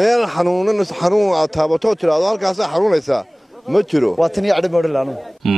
meel xanuun aad taabatoo tidhaahdo halkaasaa xanuunaysaa ma jiro.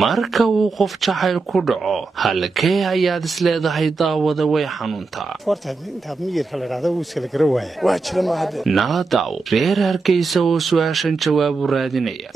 Marka uu qof jacayl ku dhaco halkee ayaad isleedahay daawada way xanuuntaa? Horta intaa miyirka la dhahdo wuu iskala gara waaya. Waa jira maahade nala daaw reer hargeysa oo su'aashan jawaabu raadinaya.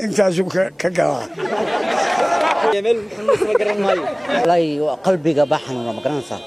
Qalbiga baa xanuuna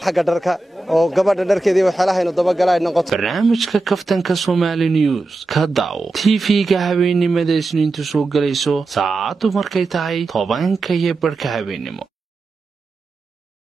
xagga dharka oo gabadha dharkeedii waxyaalahaaynu dabagala ay noqoto. Barnaamijka kaftanka somaali news ka daaw. Tv-ga habeennimada isniintu soo gelayso saacaddu markay tahay tobanka iyo barhka habeennimo